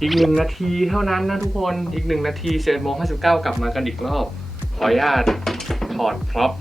อีกหนึ่งนาทีเท่านั้นนะทุกคน อีกหนึ่งนาทีเซนโมงห้าสิบเก้ากลับมากันอีกรอบ ขออนุญาตถอดพร็อพ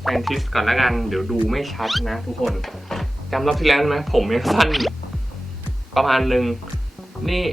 แฟนทิสก่อนละกัน เดี๋ยวดูไม่ชัดนะทุกคนจำรอบที่แล้วได้ไหมผมยังสั้นประมาณหนึ่งนี่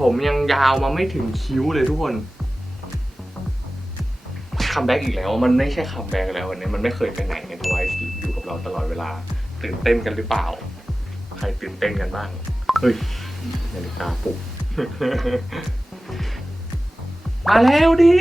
ผมยังยาวมาไม่ถึงคิ้วเลยทุกคนคัมแบ็กอีกแล้ว มันไม่ใช่คัมแบ็กแล้ววันนี้มันไม่เคยไปไหนไงทวายอยู่กับเราตลอดเวลา ตื่นเต้นกันหรือเปล่า ใครตื่นเต้นกันบ้าง เฮ้ยนาฬิกาปลุก มาแล้วดิ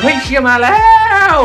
เฮ้ยเชียมาแล้ว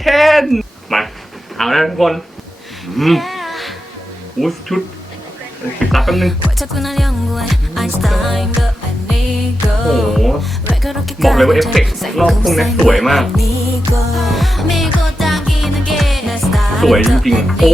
เทนมา เอาแล้วทุกคนอืมอุ้ยชุดสิดตาแป๊บนึง โอ้โหบอกเลยว่าเอฟเฟกต์รอบพวกนี้สวยมาก สวยจริงๆโอ้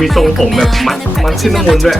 มีทรงผมแบบมัดมัดขึ้นน้ำงนด้วย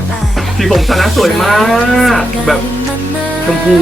สีผมชนะสวยมาก แบบชมพู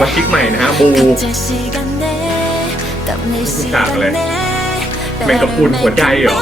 วัดคลิกใหม่นะฮะบูฉากเลยแม่กับคุณหัวใจเหรอ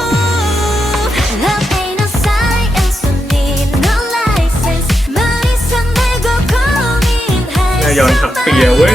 ฮยอนถักเปียเว้ย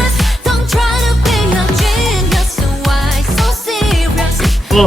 โอ้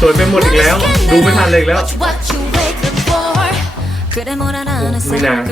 สวยไปหมดอีกแล้ว ดูไม่ทันเลยแล้วไม่นาน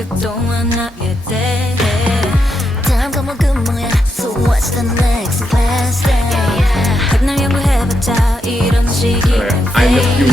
ไอ้เลิฟยู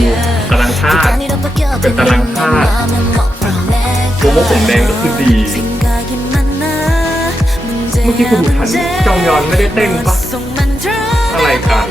ตารางธาตุเป็นตารางธาตุตัโมุกผมแดงก็คือดี มื่อกี้คุณขันจองยอนไม่ได้เต้นปะอะไรกัน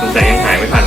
สงสัยยังหายไม่ทัน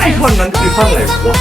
ไอท่อนนั้นคือท่อนอะไรวะ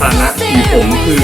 สานะสีผมคือ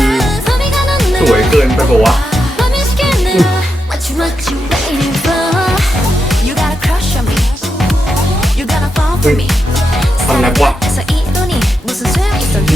สวยเกินไปปะวะ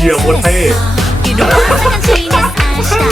เหี้ยโคตรเท่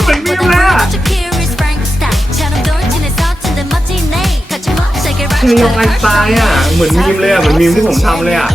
เป็นมิวล่ะคือยองไอน์สไตล์อะ เหมือนมีมเลยอะ เหมือนมีมที่ผมทำเลยอะ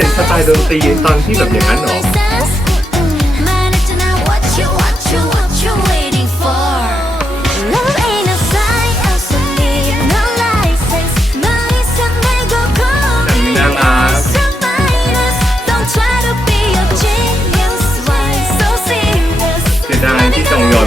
ห็นสไตล์ดนตรีตอนที่แบบอย่างนั้นหรอ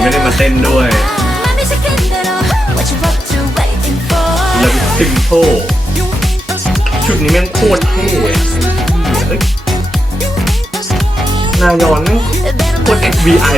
ไม่ได้มาเต้นด้วยแล้วตึงโพชุดนี้แม่งโคตรเท่ อะเอ้ยนายอนนั่งคตร FBI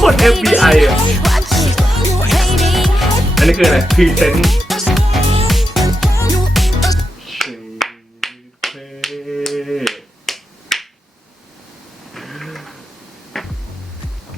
คตร FBI อะอันนี้คืออะไรพรีเซนต์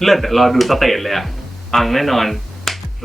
เลิศอะรอดูสเตจเลยอะปังแน่นอน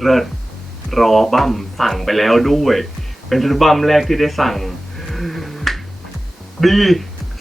เลิศรอบัมสั่งไปแล้วด้วย เป็นอัลบั้มแรกที่ได้สั่ง ดี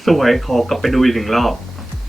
สวยขอกลับไปดูอีกหนึ่งรอบ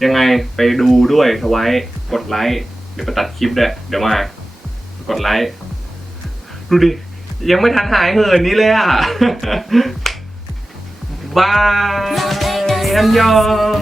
ยังไงไปดูด้วยทไว้กดไลค์เดี๋ยวไปตัดคลิปด้วยเดี๋ยวมากดไลค์ดูดิ ยังไม่ทันหายเหินนี้เลยอะบายอันยอง